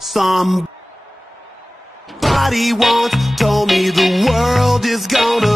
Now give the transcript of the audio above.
Somebody once told me the world is gonna